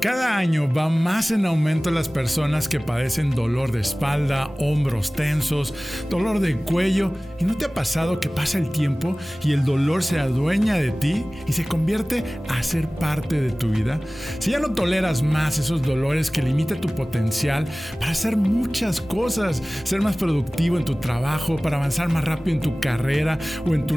Cada año va más en aumento las personas que padecen dolor de espalda, hombros tensos, dolor de cuello. ¿Y no te ha pasado que pasa el tiempo y el dolor se adueña de ti y se convierte a ser parte de tu vida? Si ya no toleras más esos dolores que limitan tu potencial para hacer muchas cosas, ser más productivo en tu trabajo, para avanzar más rápido en tu carrera o en tu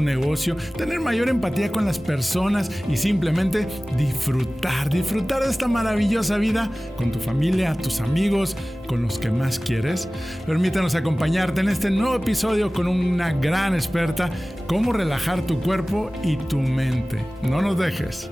negocio, tener mayor empatía con las personas y simplemente disfrutar, disfrutar de esta maravilla maravillosa vida con tu familia, tus amigos, con los que más quieres. Permítanos acompañarte en este nuevo episodio con una gran experta, cómo relajar tu cuerpo y tu mente. No nos dejes.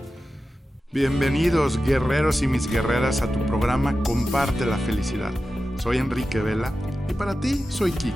Bienvenidos guerreros y mis guerreras a tu programa Comparte la felicidad. Soy Enrique Vela y para ti soy Kik,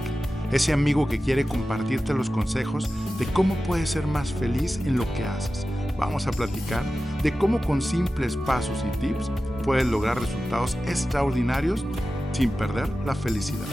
ese amigo que quiere compartirte los consejos de cómo puedes ser más feliz en lo que haces vamos a platicar de cómo con simples pasos y tips puedes lograr resultados extraordinarios sin perder la felicidad.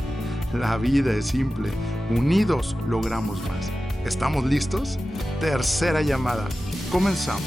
La vida es simple, unidos logramos más. ¿Estamos listos? Tercera llamada. Comenzamos.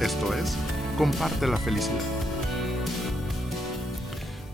Esto es, comparte la felicidad.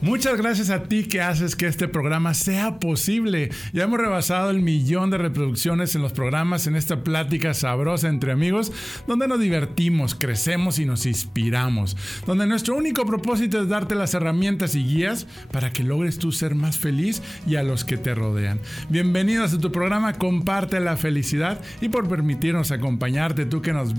Muchas gracias a ti que haces que este programa sea posible. Ya hemos rebasado el millón de reproducciones en los programas en esta plática sabrosa entre amigos, donde nos divertimos, crecemos y nos inspiramos, donde nuestro único propósito es darte las herramientas y guías para que logres tú ser más feliz y a los que te rodean. Bienvenidos a tu programa Comparte la felicidad y por permitirnos acompañarte tú que nos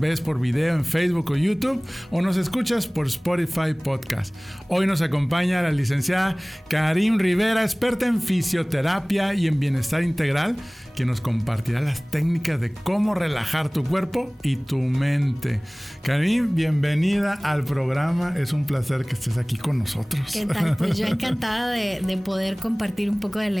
ves por video en Facebook o YouTube o nos escuchas por Spotify Podcast. Hoy nos acompaña la licenciada licenciada Karim Rivera, experta en fisioterapia y en bienestar integral, que nos compartirá las técnicas de cómo relajar tu cuerpo y tu mente. Karim, bienvenida al programa. Es un placer que estés aquí con nosotros. ¿Qué tal? Pues yo encantada de, poder compartir un poco de la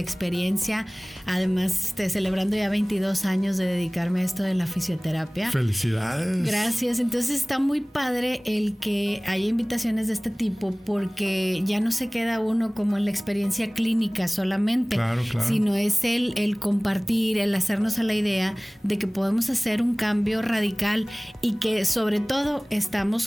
experiencia. Además, este, celebrando ya 22 años de dedicarme a esto de la fisioterapia. Felicidades. Gracias. Entonces está muy padre el que haya invitaciones de este tipo porque ya no se queda uno como en la experiencia clínica solamente, claro, claro. sino es el, el compartir el hacernos a la idea de que podemos hacer un cambio radical y que sobre todo estamos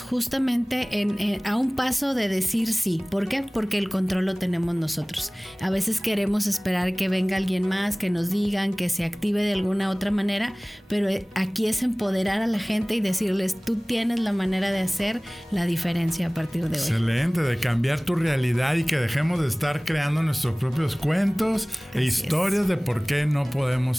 justamente en, a un paso de decir sí. ¿Por qué? Porque el control lo tenemos nosotros. A veces queremos esperar que venga alguien más, que nos digan, que se active de alguna otra manera, pero eh, aquí es empoderar a la gente y decirles, tú tienes la manera de hacer la diferencia a partir de hoy. Excelente, de cambiar tu realidad y que dejemos de estar creando nuestros propios cuentos e historias de por qué no podemos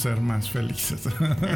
ser más felices.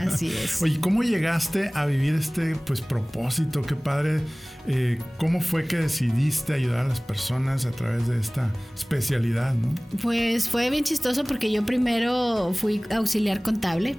Así es. Oye, ¿cómo llegaste a vivir este pues propósito? Qué padre. Eh, ¿Cómo fue que decidiste ayudar a las personas a través de esta especialidad? ¿no? Pues fue bien chistoso porque yo primero fui auxiliar contable.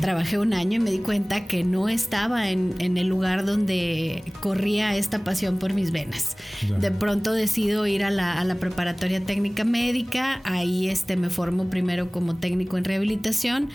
Trabajé un año y me di cuenta que no estaba en, el lugar donde corría esta pasión por mis venas. De pronto decido ir a la, a la preparatoria técnica médica. Ahí este, me formo primero como técnico en rehabilitación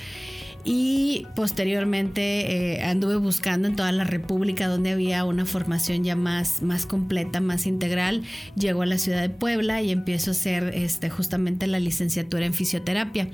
y posteriormente eh, anduve buscando en toda la República donde había una formación ya más, más completa, más integral. Llego a la ciudad de Puebla y empiezo a hacer este, justamente la licenciatura en fisioterapia.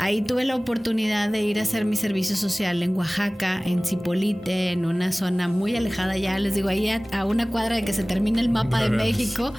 Ahí tuve la oportunidad de ir a hacer mi servicio social en Oaxaca, en Cipolite, en una zona muy alejada ya, les digo, ahí a, una cuadra de que se termine el mapa de México.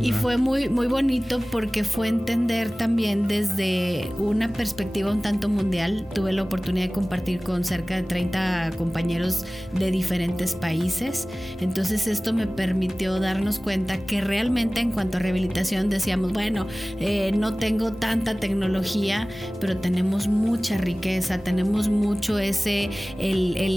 Y fue muy, muy bonito porque fue entender también desde una perspectiva un tanto mundial. Tuve la oportunidad de compartir con cerca de 30 compañeros de diferentes países. Entonces esto me permitió darnos cuenta que realmente en cuanto a rehabilitación decíamos, bueno, eh, no tengo tanta tecnología, pero tenemos mucha riqueza, tenemos mucho ese, el,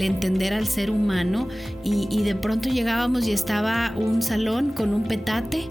entender al ser humano y, y de pronto llegábamos y estaba un salón con un petate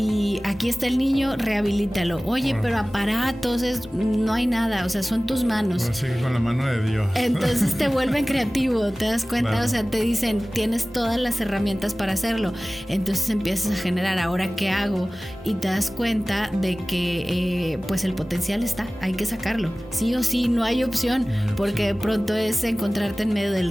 y aquí está el niño, rehabilítalo. Oye, pero aparatos, es, no hay nada, o sea, son tus manos. Así con la mano de Dios. Entonces te vuelven creativo, te das cuenta, o sea, te dicen, tienes todas las herramientas para hacerlo. Entonces empiezas a generar, ahora qué hago, y te das cuenta de que eh, pues el potencial está, hay que sacarlo. Sí o sí, no hay opción, porque de pronto es encontrarte en medio del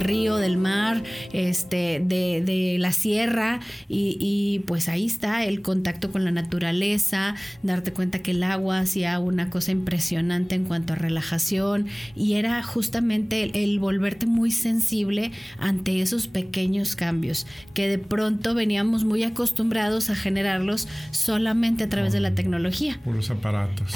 río, del mar, este, de, de la sierra, y, y pues ahí está el contacto contacto con la naturaleza, darte cuenta que el agua hacía una cosa impresionante en cuanto a relajación y era justamente el, volverte muy sensible ante esos pequeños cambios que de pronto veníamos muy acostumbrados a generarlos solamente a través de la tecnología. Por los aparatos.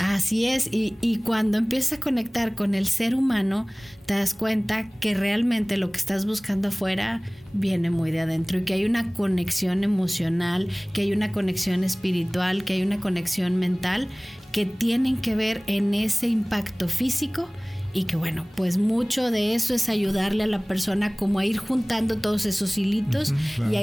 Así es, y, y cuando empiezas a conectar con el ser humano, te das cuenta que realmente lo que estás buscando afuera viene muy de adentro y que hay una conexión emocional, que hay una conexión espiritual, que hay una conexión mental que tienen que ver en ese impacto físico y que bueno, pues mucho de eso es ayudarle a la persona como a ir juntando todos esos hilitos y a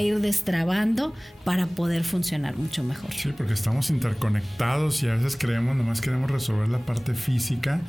ir destrabando para poder funcionar mucho mejor. Sí, porque estamos interconectados y a veces creemos, nomás queremos resolver la parte física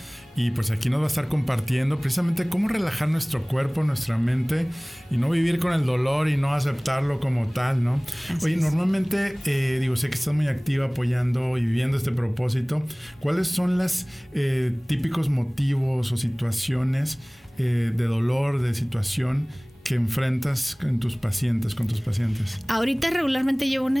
y pues aquí nos va a estar compartiendo precisamente cómo relajar nuestro cuerpo, nuestra mente y no vivir con el dolor y no aceptarlo como tal, ¿no? Oye, normalmente, eh, digo, sé que estás muy activa apoyando y viviendo este propósito. ¿Cuáles son los eh, típicos motivos o situaciones eh, de dolor, de situación que enfrentas en tus pacientes, con tus pacientes? Ahorita regularmente llevo una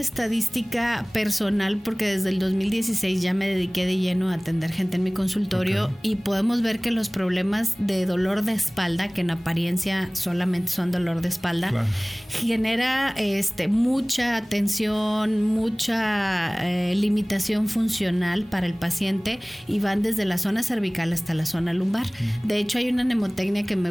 estadística personal porque desde el 2016 ya me dediqué de lleno a atender gente en mi consultorio y podemos ver que los problemas de dolor de espalda, que en apariencia solamente son dolor de espalda, genera este, mucha tensión, mucha eh, limitación funcional para el paciente y van desde la zona cervical hasta la zona lumbar. De hecho, hay una mnemotecnia que me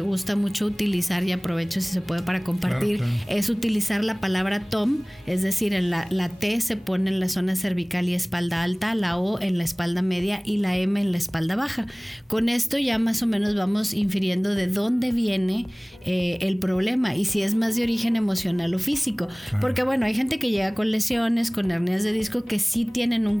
gusta mucho utilizar y aprovecho si se puede para compartir, es utilizar la palabra TOM, es decir, en la, la T se pone en la zona cervical y espalda alta, la O en la espalda media y la M en la espalda baja. Con esto ya más o menos vamos infiriendo de dónde viene eh, el problema y si es más de origen emocional o físico. Porque bueno, hay gente que llega con lesiones, con hernias de disco que sí tienen un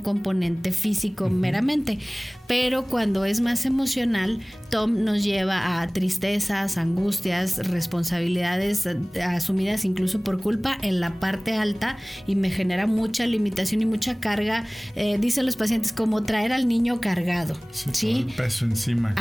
componente físico meramente, pero cuando es más emocional, Tom nos lleva a tristezas, angustias, responsabilidades eh, asumidas incluso por culpa en la parte alta y me genera mucha limitación y mucha carga. Eh, dicen los pacientes como traer al niño cargado. Sí, el peso encima.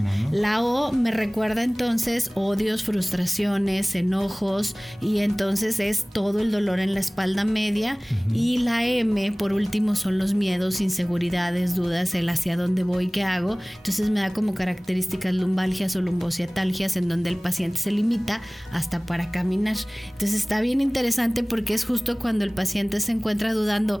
La O me recuerda entonces odios, frustraciones, enojos y entonces es todo el dolor en la espalda media y la M por último son los miedos, inseguridades, dudas, el hacia dónde dónde voy, qué hago. Entonces me da como características lumbalgias o lumbociatalgias en donde el paciente se limita hasta para caminar. Entonces está bien interesante porque es justo cuando el paciente se encuentra dudando,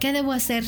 ¿qué debo hacer?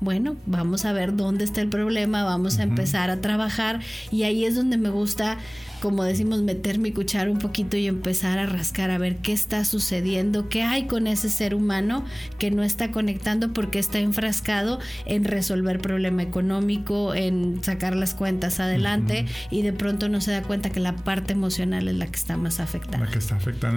bueno, vamos a ver dónde está el problema, vamos a empezar a trabajar y ahí es donde me gusta como decimos, meter mi cuchara un poquito y empezar a rascar a ver qué está sucediendo, qué hay con ese ser humano que no está conectando porque está enfrascado en resolver problema económico, en sacar las cuentas adelante y de pronto no se da cuenta que la parte emocional es la que está más afectada. La que está afectando.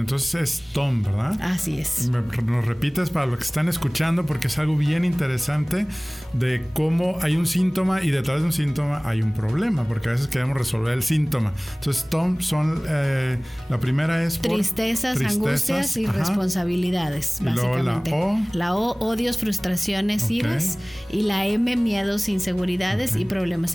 Entonces es Tom, ¿verdad? Así es. nos repites para lo que están escuchando porque es algo bien interesante de cómo hay un síntoma y detrás de un síntoma hay un problema, porque a veces queremos resolver el síntoma. Entonces Tom son, eh, la primera es tristezas, angustias y responsabilidades, básicamente. la O. odios, frustraciones, iras. Y la M, miedos, inseguridades y problemas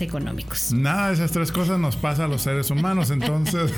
económicos. Nada de esas tres cosas nos pasa a los seres humanos, entonces.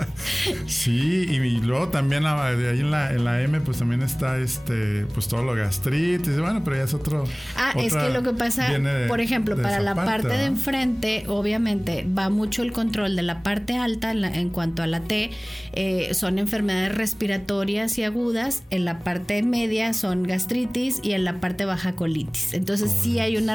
sí, y, luego también de ahí en la, en la M, pues también está este, pues todo lo gastritis. Bueno, pero ya es otro. Ah, es que lo que pasa, por ejemplo, para la parte de enfrente, obviamente va mucho el control de la parte alta en, cuanto a la T eh, son enfermedades respiratorias y agudas, en la parte media son gastritis y en la parte baja colitis. Entonces sí hay una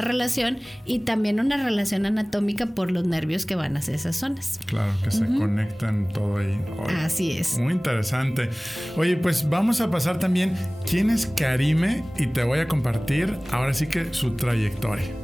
relación y también una relación anatómica por los nervios que van hacia esas zonas. Claro, que se conectan todo ahí. Así es. Muy interesante. Oye, pues vamos a pasar también quién es Karime y te voy a compartir ahora sí que su trayectoria.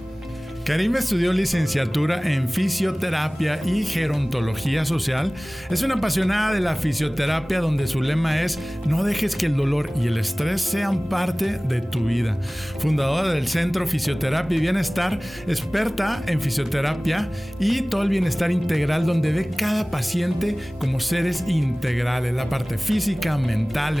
Karim estudió licenciatura en fisioterapia y gerontología social. Es una apasionada de la fisioterapia donde su lema es no dejes que el dolor y el estrés sean parte de tu vida. Fundadora del Centro Fisioterapia y Bienestar, experta en fisioterapia y todo el bienestar integral donde ve cada paciente como seres integrales, la parte física, mental,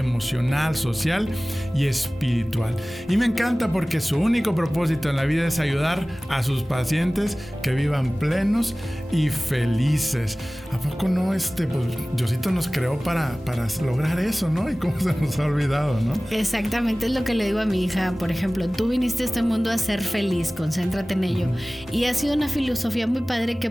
emocional, social y espiritual. Y me encanta porque su único propósito en la vida es ayudar a sus sus pacientes que vivan plenos y felices. ¿A poco no? Este, pues Diosito nos creó para, para lograr eso, ¿no? Y cómo se nos ha olvidado, ¿no? Exactamente es lo que le digo a mi hija. Por ejemplo, tú viniste a este mundo a ser feliz, concéntrate en ello. Y ha sido una filosofía muy padre que he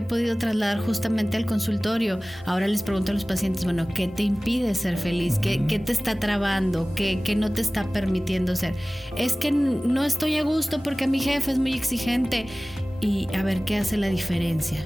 podido trasladar justamente al consultorio. Ahora les pregunto a los pacientes, bueno, ¿qué te impide ser feliz? ¿Qué, te está trabando? ¿Qué, ¿Qué no te está permitiendo ser? Es que no estoy a gusto porque mi jefe es muy exigente. Y a ver qué hace la diferencia.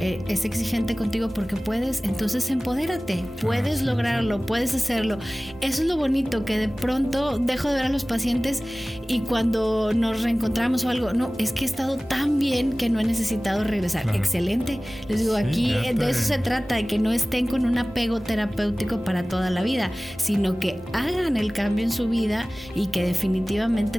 Eh, es exigente contigo porque puedes, entonces empodérate, puedes lograrlo, puedes hacerlo. Eso es lo bonito, que de pronto dejo de ver a los pacientes y cuando nos reencontramos o algo, no, es que he estado tan bien que no he necesitado regresar. Excelente. Les digo, aquí de eso se trata, de que no estén con un apego terapéutico para toda la vida, sino que hagan el cambio en su vida y que definitivamente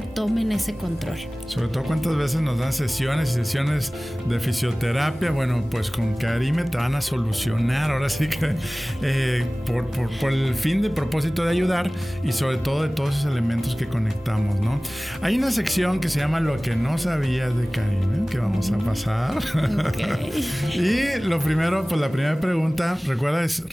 tomen ese control. Sobre todo cuántas veces nos dan sesiones y sesiones de fisioterapia, bueno, pues con Karime te van a solucionar, ahora sí que eh, por, por, el fin de propósito de ayudar y sobre todo de todos esos elementos que conectamos, ¿no? Hay una sección que se llama Lo que no sabías de Karime, que vamos a pasar. y lo primero, pues la primera pregunta, recuerda, es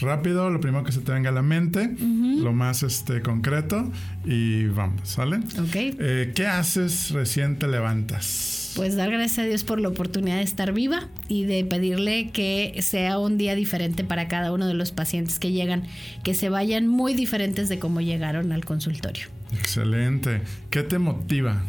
rápido, lo primero que se te venga a la mente, lo más este, concreto y vamos, ¿sale? Ok. Eh, ¿Qué haces recién te levantas? Pues dar gracias a Dios por la oportunidad de estar viva y de pedirle que sea un día diferente para cada uno de los pacientes que llegan, que se vayan muy diferentes de cómo llegaron al consultorio. Excelente. ¿Qué te motiva?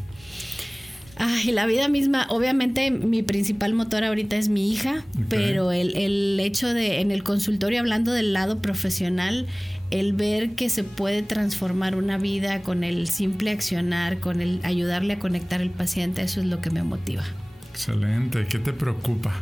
Ay, la vida misma, obviamente mi principal motor ahorita es mi hija, pero el, el hecho de en el consultorio, hablando del lado profesional, el ver que se puede transformar una vida con el simple accionar, con el ayudarle a conectar al paciente, eso es lo que me motiva. Excelente. ¿Qué te preocupa?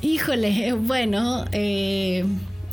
Híjole, bueno, eh,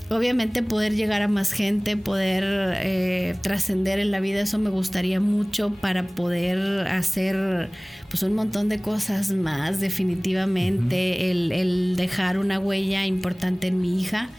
obviamente poder llegar a más gente, poder eh, trascender en la vida, eso me gustaría mucho para poder hacer pues un montón de cosas más, definitivamente, el, el dejar una huella importante en mi hija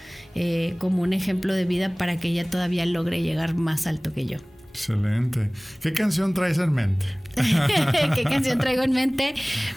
eh, como un ejemplo de vida para que ella todavía logre llegar más alto que yo. Excelente. ¿Qué canción traes en mente? ¿Qué canción traigo en mente?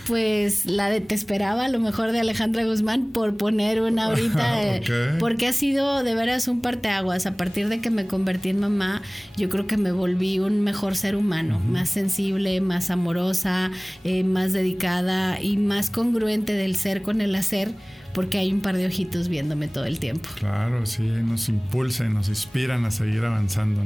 Pues la de Te esperaba, a lo mejor de Alejandra Guzmán, por poner una ahorita, eh, porque ha sido de veras un parteaguas. A partir de que me convertí en mamá, yo creo que me volví un mejor ser humano, más sensible, más amorosa, eh, más dedicada y más congruente del ser con el hacer porque hay un par de ojitos viéndome todo el tiempo. Claro, sí, nos impulsa y nos inspiran a seguir avanzando,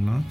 ¿no?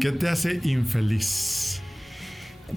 ¿Qué te hace infeliz?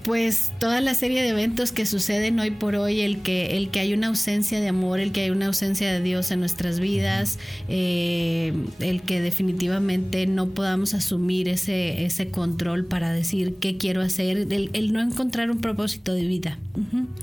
pues toda la serie de eventos que suceden hoy por hoy, el que, el que hay una ausencia de amor, el que hay una ausencia de Dios en nuestras vidas, eh, el que definitivamente no podamos asumir ese, ese control para decir qué quiero hacer, el, no encontrar un propósito de vida.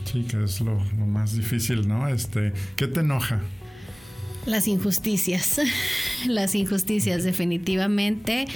Sí, que es lo, lo, más difícil, ¿no? Este, ¿Qué te enoja? Las injusticias, las injusticias definitivamente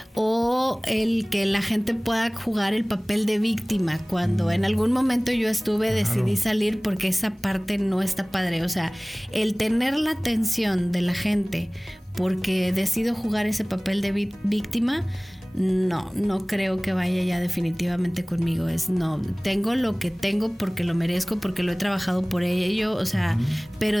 o el que la gente pueda jugar el papel de víctima cuando en algún momento yo estuve decidí salir porque esa parte no está padre, o sea, el tener la atención de la gente porque decido jugar ese papel de víctima no, no creo que vaya ya definitivamente conmigo. Es no, tengo lo que tengo porque lo merezco, porque lo he trabajado por ello, o sea, pero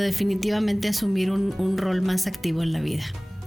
definitivamente asumir un, rol más activo en la vida.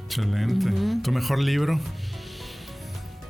Excelente. ¿Tu mejor libro?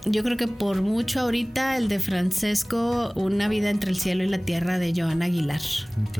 yo creo que por mucho ahorita el de Francesco, Una vida entre el cielo y la tierra de Joana Aguilar. Ok.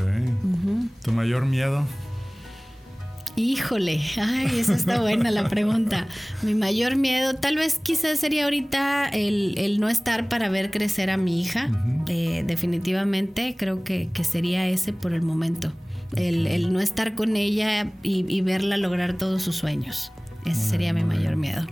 ¿Tu mayor miedo? Híjole, ay, esa está buena la pregunta. Mi mayor miedo, tal vez quizás sería ahorita el, no estar para ver crecer a mi hija. Eh, definitivamente creo que, sería ese por el momento. El, no estar con ella y, verla lograr todos sus sueños. Ese sería mi mayor miedo.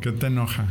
¿Qué te enoja?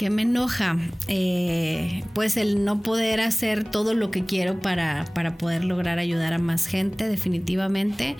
¿Qué me enoja? Eh, pues el no poder hacer todo lo que quiero para, para poder lograr ayudar a más gente, definitivamente.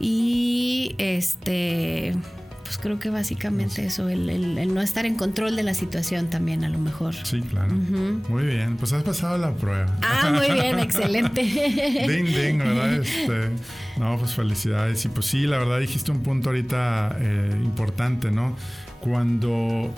Y este pues creo que básicamente eso, el, no estar en control de la situación también a lo mejor. Sí, claro. Muy bien, pues has pasado la prueba. Ah, muy bien, excelente. ding, ding, ¿verdad? Este, no, pues felicidades. Y pues sí, la verdad dijiste un punto ahorita eh, importante, ¿no? Cuando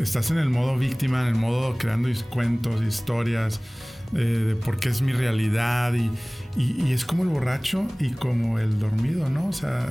estás en el modo víctima, en el modo creando cuentos, historias, eh, de por qué es mi realidad y, y, es como el borracho y como el dormido, ¿no? O sea,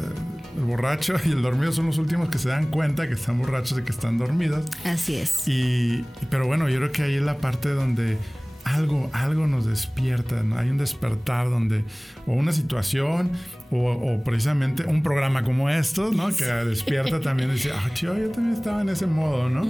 el borracho y el dormido son los últimos que se dan cuenta que están borrachos y que están dormidos. Así es. Y, pero bueno, yo creo que ahí es la parte donde algo, algo nos despierta, ¿no? hay un despertar donde, o una situación, o, precisamente un programa como estos, ¿no? Que despierta también y dice, ah, yo también estaba en ese modo, ¿no?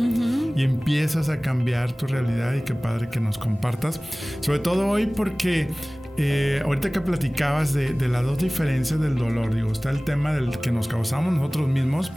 Y empiezas a cambiar tu realidad y qué padre que nos compartas. Sobre todo hoy porque eh, ahorita que platicabas de, las dos diferencias del dolor, digo, está el tema del que nos causamos nosotros mismos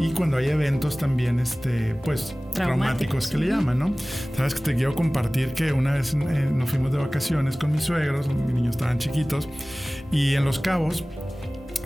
y cuando hay eventos también, este, pues, traumáticos, que le llaman, ¿no? Sabes que te quiero compartir que una vez eh, nos fuimos de vacaciones con mis suegros, mis niños estaban chiquitos, y en Los Cabos,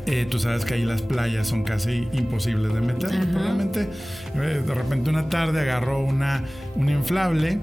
eh, tú sabes que ahí las playas son casi imposibles de meter. Probablemente de repente una tarde agarró una, un inflable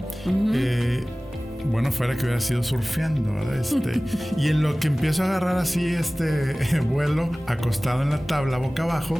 bueno, fuera que hubiera sido surfeando, ¿verdad? Este, y en lo que empiezo a agarrar así este vuelo, acostado en la tabla, boca abajo,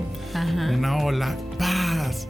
una ola, ¡paz!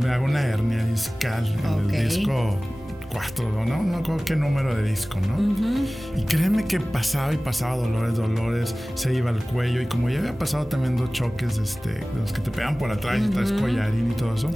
Me hago una hernia discal en el disco 4, ¿no? No recuerdo qué número de disco, ¿no? Y créeme que pasaba y pasaba dolores, dolores, se iba al cuello y como ya había pasado también dos choques este, de los que te pegan por atrás y traes collarín y todo eso.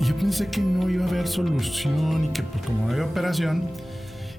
Y yo pensé que no iba a haber solución y que pues, como no había operación,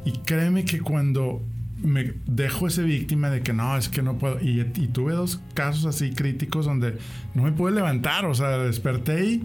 y créeme que cuando me dejo ese víctima de que no, es que no puedo. Y, tuve dos casos así críticos donde no me pude levantar. O sea, desperté y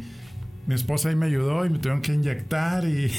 mi esposa ahí me ayudó y me tuvieron que inyectar. Y...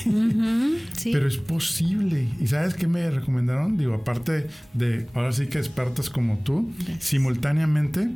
Pero es posible. ¿Y sabes qué me recomendaron? Digo, aparte de ahora sí que expertos como tú, simultáneamente,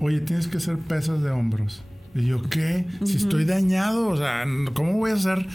oye, tienes que hacer pesas de hombros. Y yo, ¿qué? Si estoy dañado, o sea, ¿cómo voy a hacer?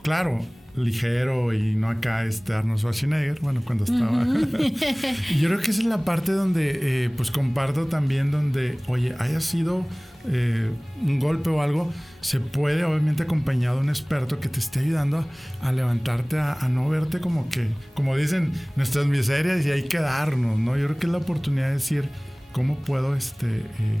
Claro, ligero y no acá este Arnold Schwarzenegger, bueno, cuando estaba. y yo creo que esa es la parte donde, eh, pues comparto también donde, oye, haya sido eh, un golpe o algo, se puede obviamente acompañado de un experto que te esté ayudando a levantarte, a, no verte como que, como dicen, nuestras miserias y hay que darnos, ¿no? Yo creo que es la oportunidad de decir, ¿cómo puedo este... Eh,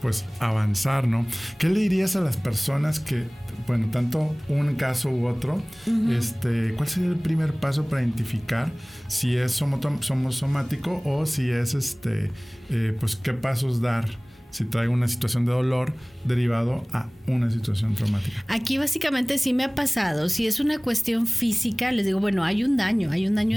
pues avanzar, ¿no? ¿Qué le dirías a las personas que bueno, tanto un caso u otro, este, ¿cuál sería el primer paso para identificar si es somático o si es, este, eh, pues, qué pasos dar si traigo una situación de dolor derivado a una situación traumática. Aquí básicamente sí me ha pasado, si es una cuestión física, les digo, bueno, hay un daño, hay un daño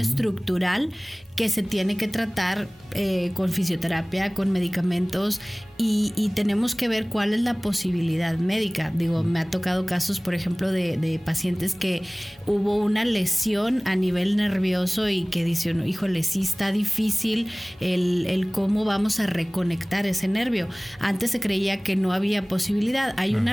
estructural que se tiene que tratar eh, con fisioterapia, con medicamentos y, tenemos que ver cuál es la posibilidad médica. Digo, me ha tocado casos, por ejemplo, de, pacientes que hubo una lesión a nivel nervioso y que dicen, híjole, sí está difícil el, cómo vamos a reconectar ese nervio. Antes se creía que no había posibilidad. Hay una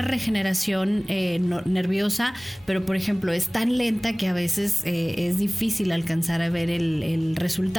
regeneración eh, nerviosa, pero por ejemplo es tan lenta que a veces eh, es difícil alcanzar a ver el, el resultado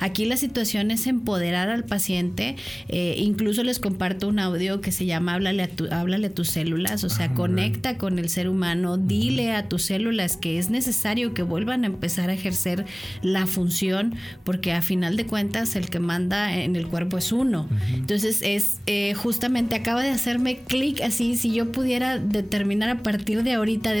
Aquí la situación es empoderar al paciente. Eh, incluso les comparto un audio que se llama Háblale a, tu, háblale a tus células, o sea, ah, conecta con el ser humano, dile a tus células que es necesario que vuelvan a empezar a ejercer la función, porque a final de cuentas el que manda en el cuerpo es uno. Entonces es eh, justamente acaba de hacerme clic así, si yo pudiera determinar a partir de ahorita, de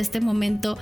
este momento,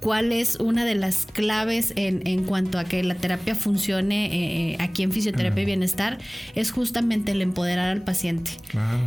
cuál es una de las claves en, en cuanto a que la terapia funcione eh, eh, aquí en Fisioterapia y Bienestar, es justamente el empoderar al paciente.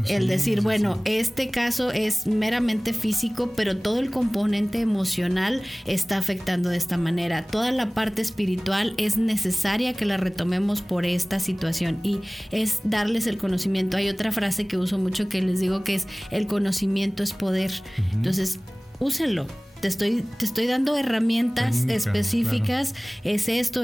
el decir, bueno, este caso es meramente físico, pero todo el componente emocional está afectando de esta manera. Toda la parte espiritual es necesaria que la retomemos por esta situación y es darles el conocimiento. Hay otra frase que uso mucho que les digo que es el conocimiento es poder. Entonces, úsenlo te estoy, te estoy dando herramientas específicas, es esto,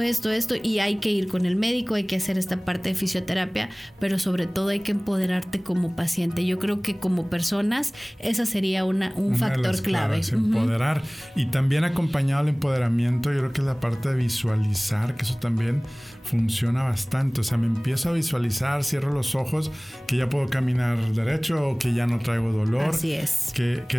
esto, esto, y hay que ir con el médico, hay que hacer esta parte de fisioterapia, pero sobre todo hay que empoderarte como paciente. Yo creo que como personas, esa sería una, un factor clave. Empoderar. Y también acompañado al empoderamiento, yo creo que es la parte de visualizar, que eso también funciona bastante. O sea, me empiezo a visualizar, cierro los ojos, que ya puedo caminar derecho o que ya no traigo dolor. Así es. Que, que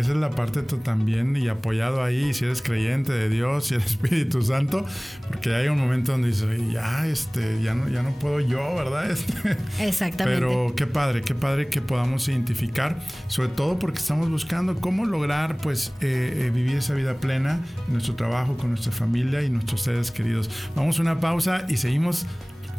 esa es la parte también y apoyar cuidado ahí, si eres creyente de Dios, y el Espíritu Santo, porque hay un momento donde dices, ya, este, ya no, ya no puedo yo, ¿verdad? Este, Exactamente. Pero qué padre, qué padre que podamos identificar, sobre todo porque estamos buscando cómo lograr, pues, eh, eh, vivir esa vida plena en nuestro trabajo, con nuestra familia y nuestros seres queridos. Vamos a una pausa y seguimos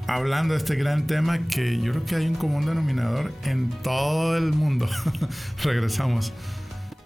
hablando de este gran tema que yo creo que hay un común denominador en todo el mundo. Regresamos.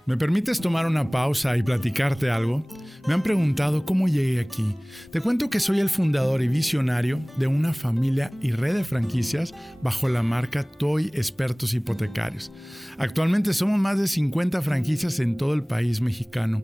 ¿Me permites tomar una pausa y platicarte algo? Me han preguntado cómo llegué aquí. Te cuento que soy el fundador y visionario de una familia y red de franquicias bajo la marca Toy Expertos Hipotecarios. Actualmente somos más de 50 franquicias en todo el país mexicano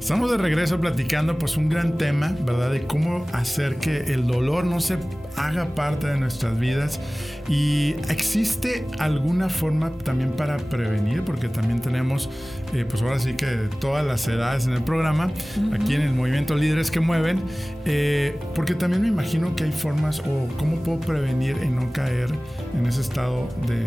Estamos de regreso platicando pues un gran tema, ¿verdad? De cómo hacer que el dolor no se haga parte de nuestras vidas. Y existe alguna forma también para prevenir, porque también tenemos, eh, pues ahora sí que todas las edades en el programa, aquí en el movimiento Líderes que Mueven, eh, porque también me imagino que hay formas o cómo puedo prevenir en no caer en ese estado de,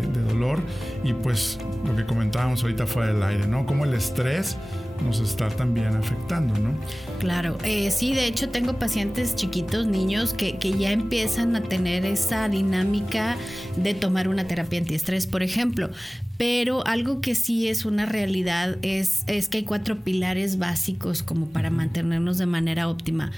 de dolor. Y pues lo que comentábamos ahorita fuera del aire, ¿no? Como el estrés nos está también afectando, ¿no? Claro, eh, sí, de hecho tengo pacientes chiquitos, niños, que, que, ya empiezan a tener esa dinámica de tomar una terapia antiestrés, por ejemplo. Pero algo que sí es una realidad es, es que hay cuatro pilares básicos como para mantenernos de manera óptima.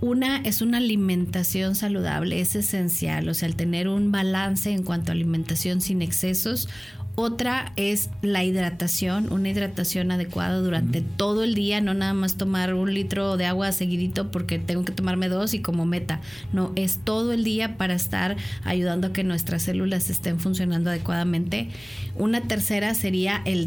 Una es una alimentación saludable, es esencial, o sea, el tener un balance en cuanto a alimentación sin excesos. Otra es la hidratación, una hidratación adecuada durante todo el día, no nada más tomar un litro de agua seguidito porque tengo que tomarme dos y como meta. No, es todo el día para estar ayudando a que nuestras células estén funcionando adecuadamente. Una tercera sería el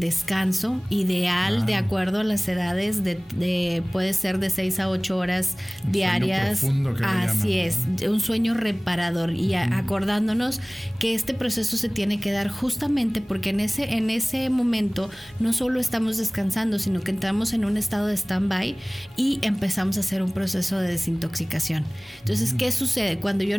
descanso, ideal de acuerdo a las edades, de, puede ser de 6 a 8 horas diarias. Así es, un sueño reparador y acordándonos que este proceso se tiene que dar justamente por porque en ese, en ese momento no solo estamos descansando, sino que entramos en un estado de stand-by y empezamos a hacer un proceso de desintoxicación. Entonces, ¿qué sucede? Cuando yo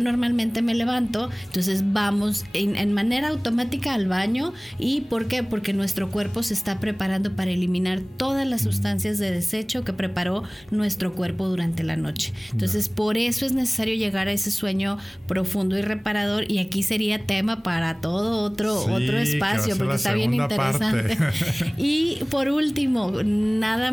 normalmente me levanto, entonces vamos en, manera automática al baño y ¿por qué? Porque nuestro cuerpo se está preparando para eliminar todas las sustancias de desecho que preparó nuestro cuerpo durante la noche. Entonces, por eso es necesario llegar a ese sueño profundo y reparador y aquí sería tema para todo otro, otro espacio porque está bien interesante. y por último, nada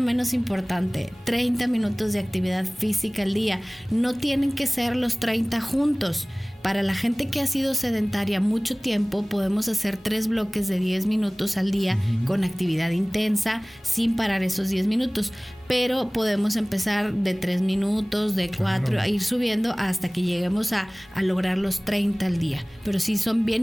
menos importante, 30 minutos de actividad física al día. No tienen que ser los 30 juntos. Para la gente que ha sido sedentaria mucho tiempo, podemos hacer tres bloques de 10 minutos al día con actividad intensa sin parar esos 10 minutos. Pero podemos empezar de 3 minutos, de 4, a ir subiendo hasta que lleguemos a, a, lograr los 30 al día. Pero sí son bien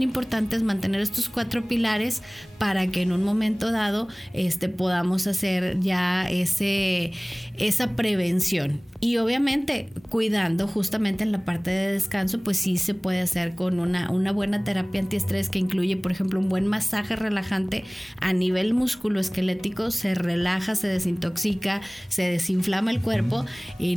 importantes mantener estos cuatro pilares para que en un momento dado este, podamos hacer ya ese, esa prevención. Y obviamente cuidando justamente en la parte de descanso, pues sí se puede hacer con una, una buena terapia antiestrés que incluye, por ejemplo, un buen masaje relajante a nivel musculoesquelético, se relaja, se desintoxica, se desinflama el cuerpo y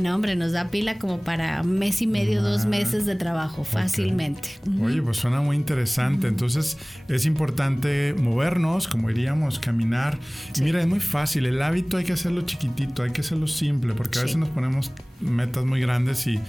no, hombre, nos da pila como para mes y medio, dos ah, meses de trabajo fácilmente. Oye, pues suena muy interesante. Entonces es importante movernos, como diríamos, caminar. Y mira, es muy fácil. El hábito hay que hacerlo chiquitito, hay que hacerlo simple, porque a veces nos ponemos metas muy grandes y,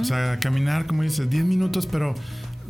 o sea, caminar, como dices, 10 minutos, pero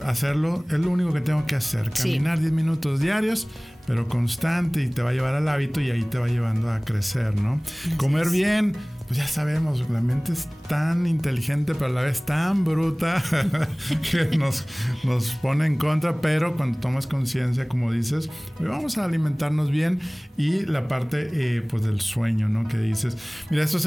hacerlo es lo único que tengo que hacer. Caminar 10 minutos diarios, pero constante y te va a llevar al hábito y ahí te va llevando a crecer, ¿no? Comer bien, pues ya sabemos, la mente es tan inteligente, pero a la vez tan bruta que nos, nos pone en contra, pero cuando tomas conciencia, como dices, pues vamos a alimentarnos bien y la parte eh, pues del sueño, ¿no? Que dices, mira, estos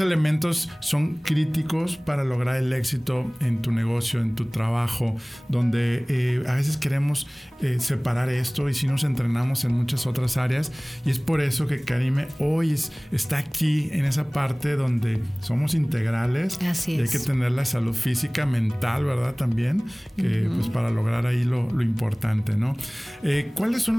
elementos son críticos para lograr el éxito en tu negocio, en tu trabajo, donde eh, a veces queremos eh, separar esto y si nos entrenamos en muchas otras áreas y es por eso que Karime hoy está aquí en esa parte donde somos integrales Así y hay que tener la salud física, mental, ¿verdad? También, que pues para lograr ahí lo, importante, ¿no? Eh, ¿Cuáles son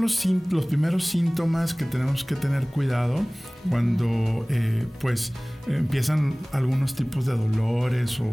los, los primeros síntomas que tenemos que tener cuidado cuando eh, pues empiezan algunos tipos de dolores o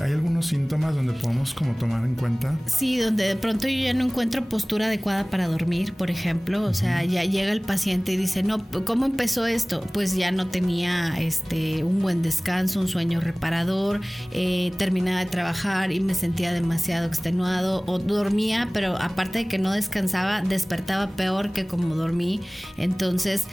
¿Hay algunos síntomas donde podemos como tomar en cuenta? Sí, donde de pronto yo ya no encuentro postura adecuada para dormir, por ejemplo. O sea, ya llega el paciente y dice, no, ¿cómo empezó esto? Pues ya no tenía este, un buen descanso, un sueño reparador, eh, terminaba de trabajar y me sentía demasiado extenuado o dormía, pero aparte de que no descansaba, despertaba peor que como dormí. Entonces,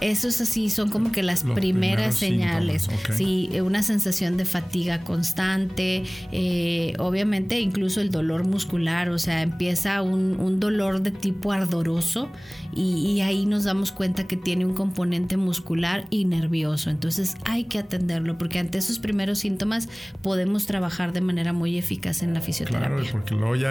eso es así, son como que las primeras señales. Sí, una sensación de fatiga constante, eh, obviamente incluso el dolor muscular, o sea, empieza un, dolor de tipo ardoroso y, ahí nos damos cuenta que tiene un componente muscular y nervioso. Entonces hay que atenderlo porque ante esos primeros síntomas podemos trabajar de manera muy eficaz en la fisioterapia. Claro, porque luego ya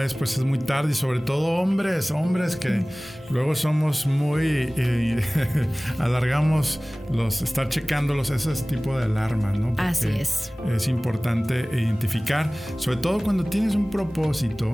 después es muy tarde y sobre todo hombres, hombres que luego somos muy, eh, alargamos los, estar checándolos, ese tipo de alarmas, ¿no? Así es. Es importante identificar sobre todo cuando tienes un propósito,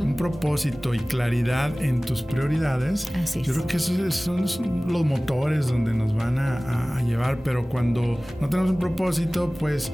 un propósito y claridad en tus prioridades. yo creo que esos son los motores donde nos van a llevar, pero cuando no tenemos un propósito, pues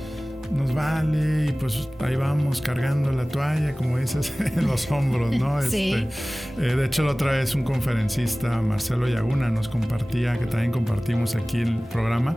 nos vale y pues ahí vamos cargando la toalla, como dices, en los hombros, ¿no? Sí. Este, eh, de hecho, la otra vez un conferencista, Marcelo Yaguna, nos compartía, que también compartimos aquí el programa,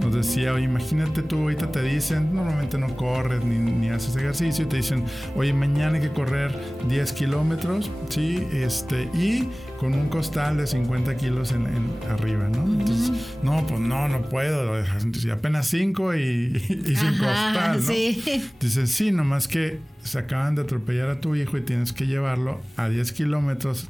nos decía, oye, imagínate tú, ahorita te dicen, normalmente no corres ni, ni haces ejercicio, y te dicen, oye, mañana hay que correr 10 kilómetros, ¿sí? Este, y con un costal de 50 kilos en, arriba, ¿no? Entonces, no, pues no, no puedo, y apenas 5 y, y, sin costal, ¿no? Sí. Dices, sí, nomás que se acaban de atropellar a tu hijo y tienes que llevarlo a 10 kilómetros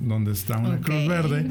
donde está una cruz verde.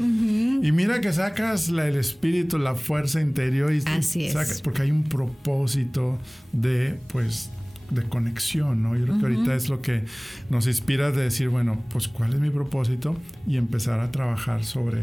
Y mira que sacas la, el espíritu, la fuerza interior y Así sacas, porque hay un propósito de, pues, de conexión, ¿no? Yo creo que ahorita es lo que nos inspira de decir, bueno, pues cuál es mi propósito y empezar a trabajar sobre,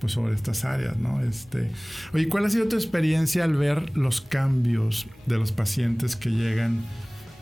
pues sobre estas áreas, ¿no? Este, oye, ¿cuál ha sido tu experiencia al ver los cambios de los pacientes que llegan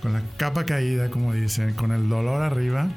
con la capa caída, como dicen, con el dolor arriba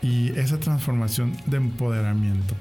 y esa transformación de empoderamiento?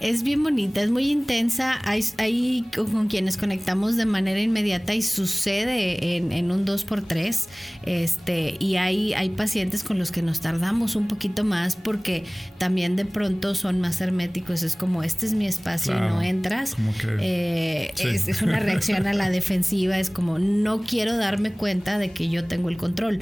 Es bien bonita, es muy intensa. Hay, con quienes conectamos de manera inmediata y sucede en, un 2x3. Este, y hay, hay pacientes con los que nos tardamos un poquito más porque también de pronto son más herméticos. Es como, este es mi espacio y no entras. Eh, es, una reacción a la defensiva. Es como, no quiero darme cuenta de que yo tengo el control.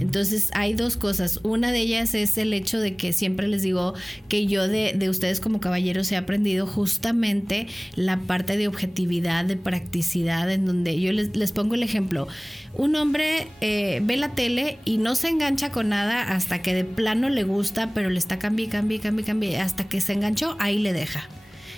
Entonces, hay dos cosas. Una de ellas es el hecho de que siempre les digo que yo de, de ustedes como caballeros he aprendido justamente la parte de objetividad, de practicidad, en donde yo les, les pongo el ejemplo. Un hombre eh, ve la tele y no se engancha con nada hasta que de plano le gusta, pero le está cambie, cambie, cambie, cambie, hasta que se enganchó, ahí le deja.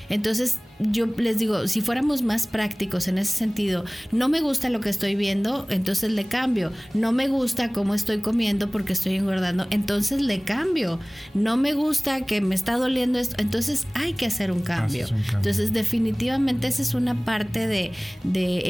Entonces, yo les digo, si fuéramos más prácticos en ese sentido, no me gusta lo que estoy viendo, entonces le cambio. No me gusta cómo estoy comiendo porque estoy engordando, entonces le cambio. No me gusta que me está doliendo esto, entonces hay que hacer un cambio. Entonces, definitivamente esa es una parte de,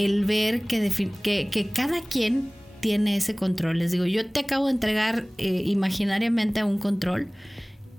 el ver que, que, que cada quien tiene ese control. Les digo, yo te acabo de entregar eh, imaginariamente a un control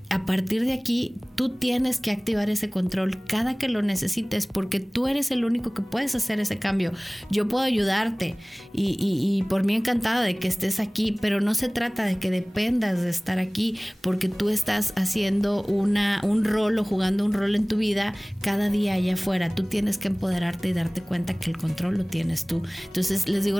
a partir de aquí tú tienes que activar ese control cada que lo necesites porque tú eres el único que puedes hacer ese cambio. Yo puedo ayudarte y, por mí encantada de que estés aquí, pero no se trata de que dependas de estar aquí porque tú estás haciendo una, un rol o jugando un rol en tu vida cada día allá afuera. Tú tienes que empoderarte y darte cuenta que el control lo tienes tú. Entonces les digo,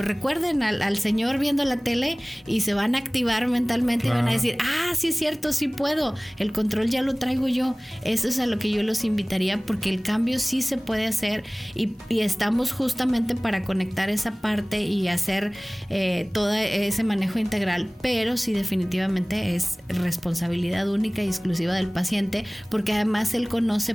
recuerden al, Señor viendo la tele y se van a activar mentalmente y van a decir, ah, sí es cierto, sí puedo el control ya lo traigo yo. eso es a lo que yo los invitaría porque el cambio sí se puede hacer y, estamos justamente para conectar esa parte y hacer eh, todo ese manejo integral, pero sí definitivamente es responsabilidad única y exclusiva del paciente porque además él conoce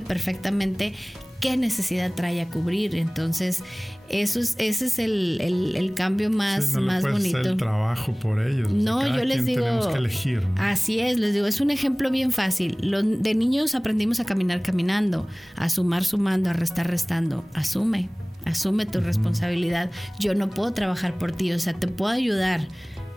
perfectamente qué necesidad trae a cubrir. Entonces, eso es, ese es el, cambio más, sí, no más bonito. el trabajo por ellos. No, yo les digo. Tenemos que elegir. Así es, les digo, es un ejemplo bien fácil. de niños aprendimos a caminar caminando, a sumar sumando, a restar restando. Asume, asume tu responsabilidad. Yo no puedo trabajar por ti, o sea, te puedo ayudar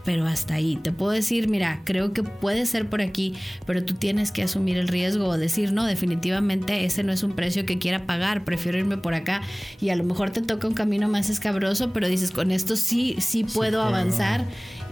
pero hasta ahí. Te puedo decir, mira, creo que puede ser por aquí, pero tú tienes que asumir el riesgo o decir, no, definitivamente ese no es un precio que quiera pagar, prefiero irme por acá y a lo mejor te toca un camino más escabroso, pero dices, con esto sí, sí puedo avanzar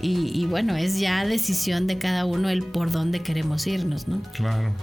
y, bueno, es ya decisión de cada uno el por dónde queremos irnos, ¿no? Claro.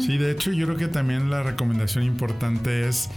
Sí, de hecho yo creo que también la recomendación importante es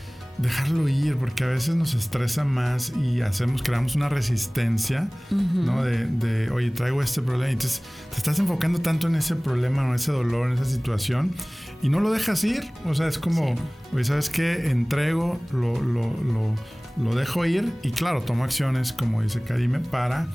dejarlo ir, porque a veces nos estresa más y hacemos, creamos una resistencia, ¿no? De, de, oye, traigo este problema. Y entonces te estás enfocando tanto en ese problema, en ese dolor, en esa situación, y no lo dejas ir. O sea, es como, oye, ¿sabes qué? Entrego, lo, lo, lo, lo, dejo ir y claro, tomo acciones, como dice Karime, para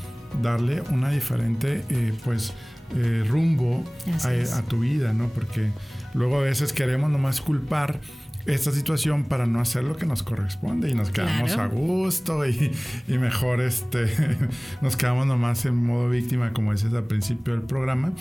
darle una diferente, eh, pues, eh, rumbo a, a tu vida, ¿no? Porque luego a veces queremos nomás culpar esta situación para no hacer lo que nos corresponde y nos quedamos a gusto y, mejor este nos quedamos nomás en modo víctima como dices al principio del programa.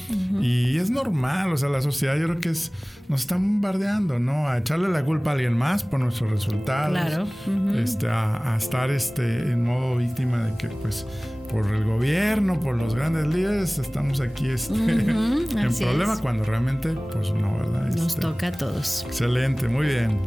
Y es normal o sea la sociedad yo creo que es nos está bombardeando no a echarle la culpa a alguien más por nuestros resultados este a, a, estar este en modo víctima de que pues por el gobierno, por los grandes líderes, estamos aquí este, en problema cuando realmente, pues no, ¿verdad? Nos este, toca a todos. Excelente, muy bien.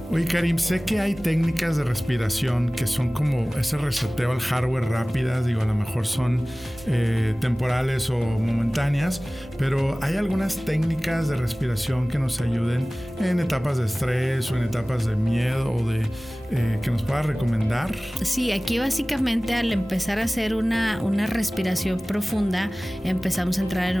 Oye, Karim, sé que hay técnicas de respiración que son como ese reseteo al hardware rápidas, digo, a lo mejor son eh, temporales o momentáneas, pero hay algunas técnicas de respiración que nos ayuden en etapas de estrés o en etapas de miedo o de eh, que nos pueda recomendar? Sí, aquí básicamente al empezar a hacer una, una respiración profunda, empezamos a entrar en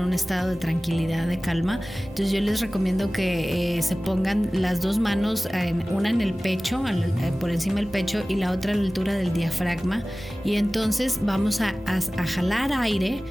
un estado de tranquilidad, de calma. Entonces yo les recomiendo que eh, se pongan las dos manos, en, una en el pecho, eh, por encima del pecho, y la otra a la altura del diafragma. Y entonces vamos a, a, jalar aire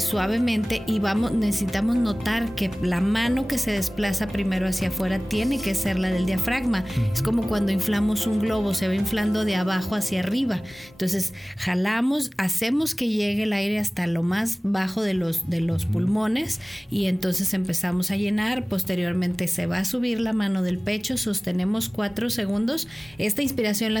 suavemente y vamos, necesitamos notar que la mano que se desplaza primero hacia afuera tiene que ser la del diafragma. Es como cuando inflamos un globo, se va inflando de abajo hacia arriba. Entonces, jalamos, hacemos que llegue el aire hasta lo más bajo de los, de los pulmones y entonces empezamos a llenar. Posteriormente se va a subir la mano del pecho, sostenemos cuatro segundos. Esta inspiración la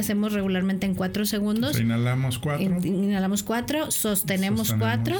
hacemos regularmente en cuatro segundos. inhalamos cuatro. inhalamos cuatro, sostenemos, cuatro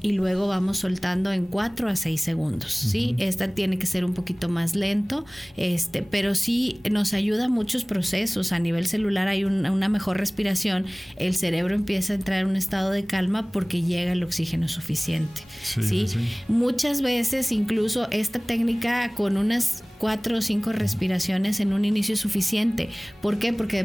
y luego vamos soltando en cuatro a seis segundos. ¿sí? Esta tiene que ser un poquito más lento, este, pero sí nos ayuda a muchos procesos a nivel celular hay una, mejor respiración, el cerebro empieza a entrar en un estado de calma porque llega el oxígeno suficiente. Sí, Muchas veces incluso esta técnica con unas cuatro o cinco respiraciones en un inicio es suficiente. ¿Por qué? Porque de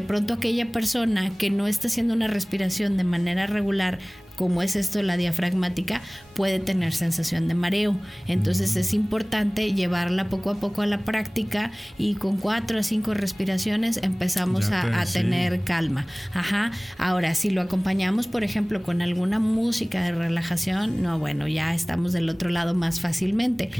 pronto aquella persona que no está haciendo una respiración de manera regular como es esto la diafragmática, puede tener sensación de mareo. Entonces es importante llevarla poco a poco a la práctica y con cuatro a cinco respiraciones empezamos a, tener calma. Ajá. Ahora, si lo acompañamos, por ejemplo, con alguna música de relajación, no, bueno, ya estamos del otro lado más fácilmente.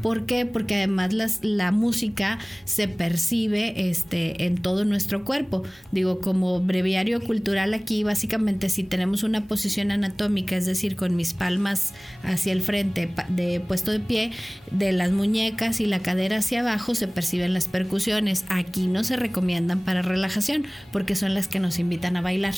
¿Por qué? Porque además las, la música se percibe este, en todo nuestro cuerpo. Digo, como breviario cultural aquí, básicamente si tenemos una posición anatómica, es decir, con mis palmas hacia el frente de puesto de pie, de las muñecas y la cadera hacia abajo se perciben las percusiones. Aquí no se recomiendan para relajación porque son las que nos invitan a bailar.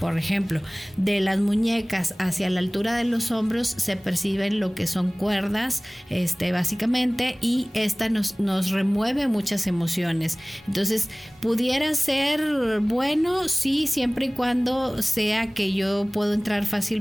Por ejemplo, de las muñecas hacia la altura de los hombros se perciben lo que son cuerdas, este, básicamente, y esta nos, nos remueve muchas emociones. Entonces, pudiera ser bueno, sí, siempre y cuando sea que yo puedo entrar fácilmente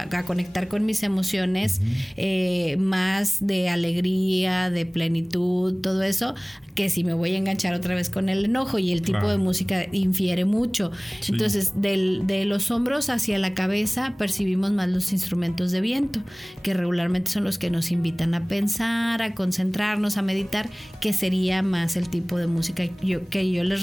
a conectar con mis emociones eh, más de alegría, de plenitud, todo eso, que si me voy a enganchar otra vez con el enojo y el tipo de música infiere mucho. Entonces, de los hombros hacia la cabeza percibimos más los instrumentos de viento, que regularmente son los que nos invitan a pensar, a concentrarnos, a meditar, que sería más el tipo de música que yo les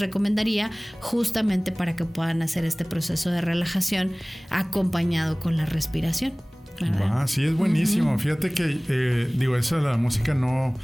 recomendaría justamente para que puedan hacer este proceso de relajación acompañado con la respiración. Ah, sí, es buenísimo. Fíjate que, eh, digo, de la música no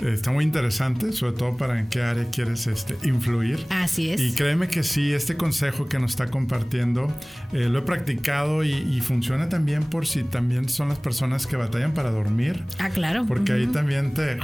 está muy interesante, sobre todo para en qué área quieres este, influir. Así es. Y créeme que sí, este consejo que nos está compartiendo eh, lo he practicado y, funciona también por si también son las personas que batallan para dormir. Ah, claro. Porque ahí también te...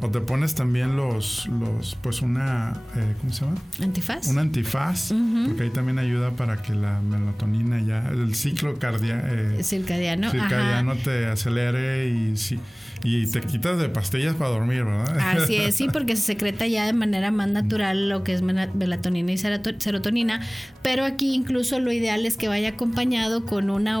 O te pones también los, los pues una, eh, ¿cómo se llama? Antifaz. Un antifaz, porque ahí también ayuda para que la melatonina ya, el ciclo cardia, eh, circadiano, circadiano te acelere y sí y te quitas de pastillas para dormir, ¿verdad? Así es, sí, porque se secreta ya de manera más natural lo que es melatonina y serotonina, pero aquí incluso lo ideal es que vaya acompañado con una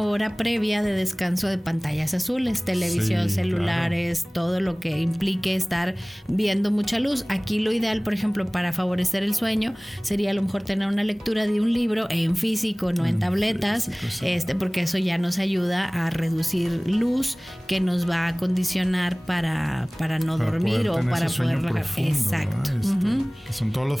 hora previa de descanso de pantallas azules, televisión, celulares, todo lo que implique estar viendo mucha luz. Aquí lo ideal, por ejemplo, para favorecer el sueño, sería a lo mejor tener una lectura de un libro en físico, no en tabletas, este, porque eso ya nos ayuda a reducir luz que nos va a condicionar para, para no dormir o para poder relajar. Exacto. Este, son todos los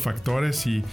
factores y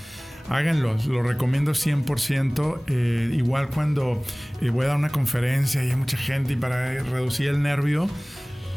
háganlo, lo recomiendo 100%. Eh, igual cuando eh, voy a dar una conferencia y hay mucha gente y para reducir el nervio,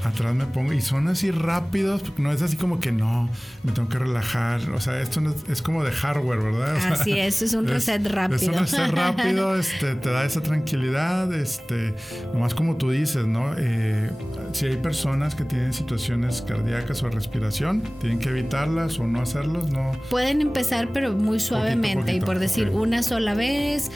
atrás me pongo y son así rápidos, no es así como que no, me tengo que relajar. O sea, esto es, como de hardware, ¿verdad? así es, es un reset rápido. Es un reset rápido, este, te da esa tranquilidad, este, nomás como tú dices, ¿no? Eh, si hay personas que tienen situaciones cardíacas o respiración, tienen que evitarlas o no hacerlos, ¿no? Pueden empezar, pero muy suavemente y por decir una sola vez,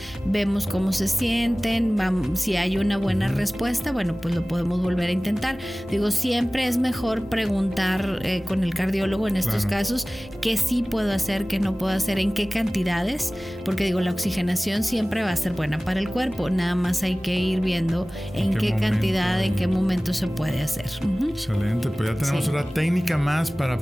vemos cómo se sienten, vamos, si hay una buena respuesta, bueno, pues lo podemos volver a intentar Digo, siempre es mejor preguntar eh, con el cardiólogo en estos casos qué sí puedo hacer, qué no puedo hacer, en qué cantidades, porque digo, la oxigenación siempre va a ser buena para el cuerpo, nada más hay que ir viendo en, qué, cantidad, en qué momento se puede hacer. Excelente, pues ya tenemos una técnica más para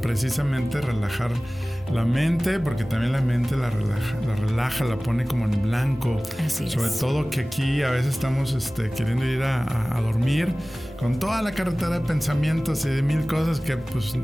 precisamente relajar la mente, porque también la mente la relaja, la relaja, la pone como en blanco. Así Sobre todo que aquí a veces estamos este, queriendo ir a, a dormir con toda la carretera de pensamientos y de mil cosas que pues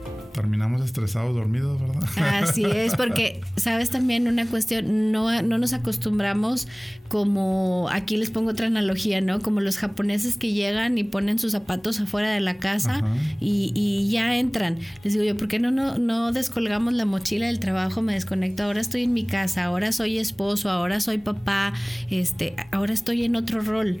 terminamos estresados, dormidos, ¿verdad? Así es, porque, sabes también una cuestión, no, no nos acostumbramos como, aquí les pongo otra analogía, ¿no? Como los japoneses que llegan y ponen sus zapatos afuera de la casa y, y, ya entran. Les digo yo, ¿por qué no, no, no descolgamos la mochila del trabajo? Me desconecto, ahora estoy en mi casa, ahora soy esposo, ahora soy papá, este, ahora estoy en otro rol.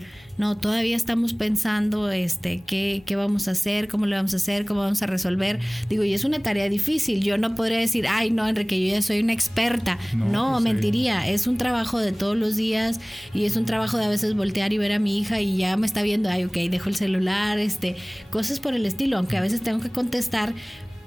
No, todavía estamos pensando este, qué, qué vamos a hacer, cómo lo vamos a hacer, cómo vamos a resolver. Digo, y es una tarea difícil. Yo no podría decir, ay, no, Enrique, yo ya soy una experta. No, pues mentiría. Es un trabajo de todos los días y es un trabajo de a veces voltear y ver a mi hija y ya me está viendo, ay, ok, dejo el celular, este, cosas por el estilo, aunque a veces tengo que contestar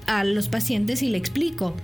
a los pacientes y le explico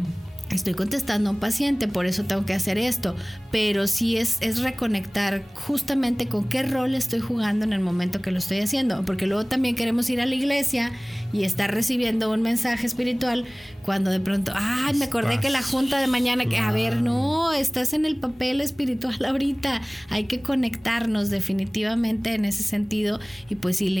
estoy contestando a un paciente, por eso tengo que hacer esto, pero sí es, es reconectar justamente con qué rol estoy jugando en el momento que lo estoy haciendo, porque luego también queremos ir a la iglesia y estar recibiendo un mensaje espiritual cuando de pronto, ay, me acordé que la junta de mañana, que a ver, no, estás en el papel espiritual ahorita, hay que conectarnos definitivamente en ese sentido y pues sí, la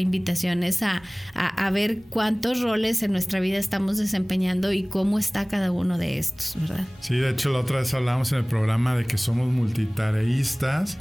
invitación es a, a ver cuántos roles en nuestra vida estamos desempeñando y cómo está cada uno de estos. Sí, de hecho la otra vez hablamos en el programa de que somos multitareístas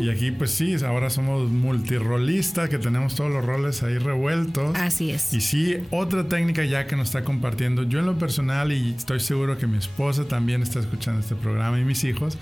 y aquí pues sí, ahora somos multirolistas, que tenemos todos los roles ahí revueltos. Así es. Y sí, otra técnica ya que nos está compartiendo, yo en lo personal y estoy seguro que mi esposa también está escuchando este programa y mis hijos,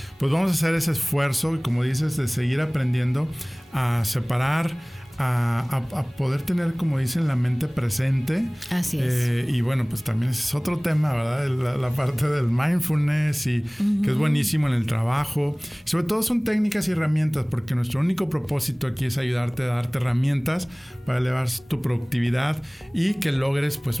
pues vamos a hacer ese esfuerzo como dices, de seguir aprendiendo a separar a, poder tener, como dicen, la mente presente. Así es. Eh, y bueno, pues también es otro tema, ¿verdad? La, parte del mindfulness y que es buenísimo en el trabajo. sobre todo son técnicas y herramientas, porque nuestro único propósito aquí es ayudarte a darte herramientas para elevar tu productividad y que logres pues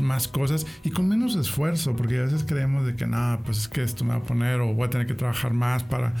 más cosas y con menos esfuerzo, porque a veces creemos de que nada, pues es que esto me va a poner o voy a tener que trabajar más para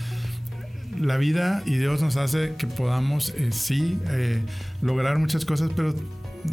la vida y Dios nos hace que podamos, eh, sí, eh, lograr muchas cosas, pero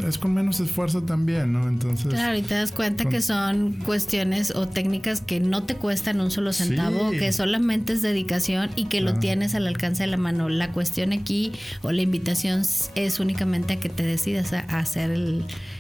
es con menos esfuerzo también, ¿no? Entonces. Claro, y te das cuenta que son cuestiones o técnicas que no te cuestan un solo centavo, que solamente es dedicación y que lo tienes al alcance de la mano. La cuestión aquí o la invitación es únicamente a que te decidas a hacer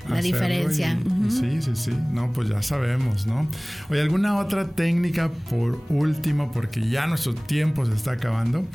la diferencia. Sí, sí, sí. No, pues ya sabemos, ¿no? Oye, ¿alguna otra técnica por último, porque ya nuestro tiempo se está acabando?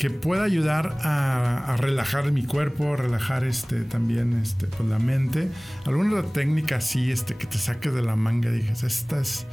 Que pueda ayudar a, relajar mi cuerpo, relajar este también este pues la mente. Alguna técnica así este que te saques de la manga y esta es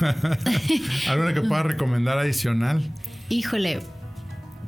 alguna que pueda recomendar adicional. Híjole,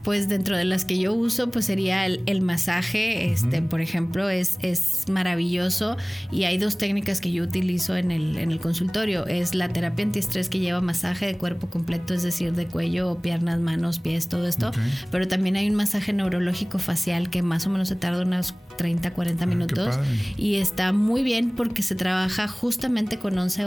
pues dentro de las que yo uso, pues sería el, masaje, este, por ejemplo, es, es maravilloso y hay dos técnicas que yo utilizo en el, en el consultorio. Es la terapia antiestrés que lleva masaje de cuerpo completo, es decir, de cuello, piernas, manos, pies, todo esto. Pero también hay un masaje neurológico facial que más o menos se tarda unas 30, 40 ah, minutos y está muy bien porque se trabaja justamente con 11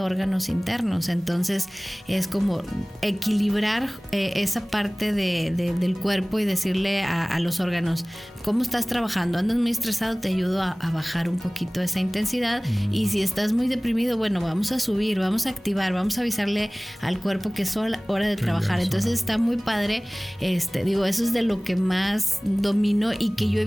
órganos internos. Entonces es como equilibrar eh, esa parte de, del cuerpo y decirle a, los órganos, ¿cómo estás trabajando? ¿Andas muy estresado? Te ayudo a, bajar un poquito esa intensidad. Mm. Y si estás muy deprimido, bueno, vamos a subir, vamos a activar, vamos a avisarle al cuerpo que es hora de trabajar. Entonces está muy padre. Este, digo, eso es de lo que más domino y que yo he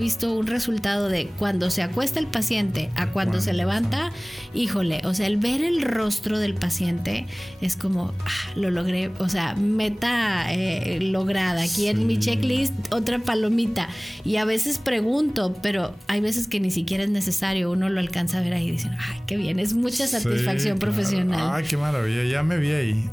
visto un resultado de cuando se acuesta el paciente a cuando se levanta, híjole, o sea, el ver el rostro del paciente es como, ah, lo logré, o sea, meta eh, lograda. Aquí en mi checklist, otra palomita. Y a veces pregunto, pero hay veces que ni siquiera es necesario, uno lo alcanza a ver ahí y dicen, ay, qué bien, es mucha satisfacción profesional. Ay, qué maravilla, ya me vi ahí.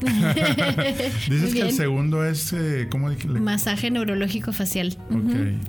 Dices que el segundo es, eh, ¿cómo Masaje neurológico facial.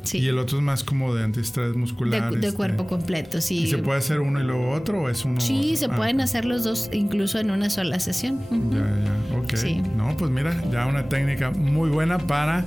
sí. Y el otro es más como de antiestrés muscular. De, este. cuerpo completo, sí. ¿Y se puede hacer uno y luego otro o es uno? Sí, se ah, pueden hacer los dos incluso en una sola sesión. Ya, ya, ok. Sí. No, pues mira, ya una técnica muy buena para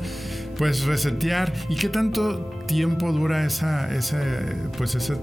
pues resetear. ¿Y qué tanto tiempo dura esa, ese, pues ese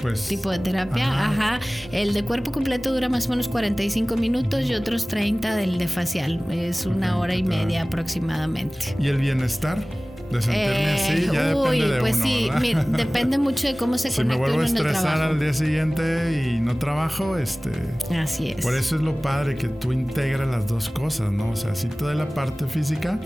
pues, tipo de terapia. Ajá. El de cuerpo completo dura más o menos 45 minutos y otros 30 del de facial. Es una hora y media aproximadamente. ¿Y el bienestar? De sentirme así, ya eh, depende de pues sí, depende mucho de cómo se si me vuelvo a estresar al día siguiente y no trabajo, este... Así es. Por eso es lo padre que tú integras las dos cosas, ¿no? O sea, sí te doy la parte física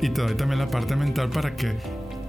y te doy también la parte mental para que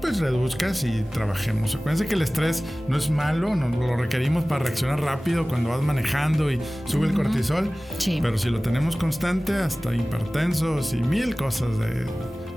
pues reduzcas y trabajemos. Acuérdense que el estrés no es malo, no, lo requerimos para reaccionar rápido cuando vas manejando y sube el cortisol. Sí. Pero si lo tenemos constante, hasta hipertensos y mil cosas de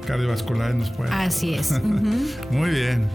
cardiovasculares nos pueden. Así es. Muy bien.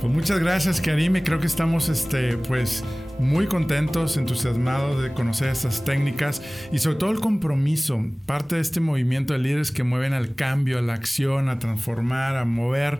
Pues muchas gracias, Karime. Creo que estamos este, pues, muy contentos, entusiasmados de conocer estas técnicas y sobre todo el compromiso, parte de este movimiento de líderes que mueven al cambio, a la acción, a transformar, a mover.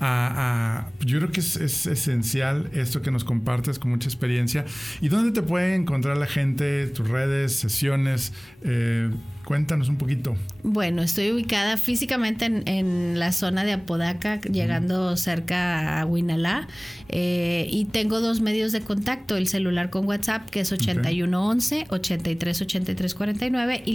A, yo creo que es, esencial esto que nos compartes con mucha experiencia. ¿Y dónde te puede encontrar la gente, tus redes, sesiones? Eh, Cuéntanos un poquito. Bueno, estoy ubicada físicamente en, la zona de Apodaca, llegando cerca a Huinalá, eh, y tengo dos medios de contacto, el celular con WhatsApp, que es 8111-838349, y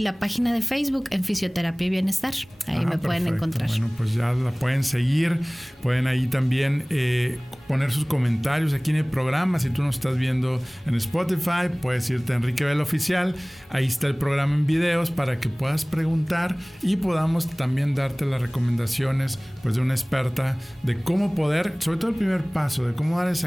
la página de Facebook en Fisioterapia y Bienestar. Ahí ah, me pueden encontrar. Bueno, pues ya la pueden seguir, pueden ahí también eh, poner sus comentarios aquí en el programa. Si tú nos estás viendo en Spotify, puedes irte a Enrique Vela Oficial, ahí está el programa en videos para que puedas preguntar y podamos también darte las recomendaciones pues de una experta de cómo poder, sobre todo el primer paso, de cómo dar esa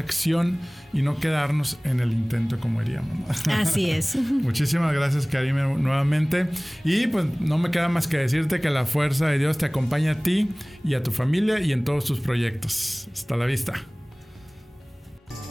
acción y no quedarnos en el intento como diríamos. Así es. Muchísimas gracias Karime nuevamente y pues no me queda más que decirte que la fuerza de Dios te acompaña a ti y a tu familia y en todos tus proyectos. Hasta la vista.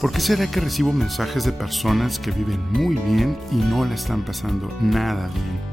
¿Por qué será que recibo mensajes de personas que viven muy bien y no le están pasando nada bien?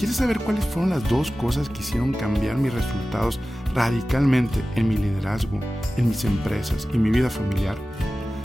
¿Quieres saber cuáles fueron las dos cosas que hicieron cambiar mis resultados radicalmente en mi liderazgo, en mis empresas y mi vida familiar?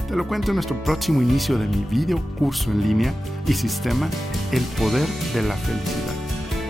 Te lo cuento en nuestro próximo inicio de mi video curso en línea y sistema El Poder de la Felicidad.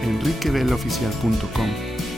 enriquevelaoficial.com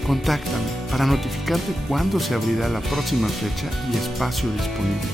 Contáctame para notificarte cuándo se abrirá la próxima fecha y espacio disponible.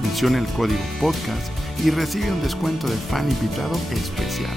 Menciona el código podcast y recibe un descuento de fan invitado especial.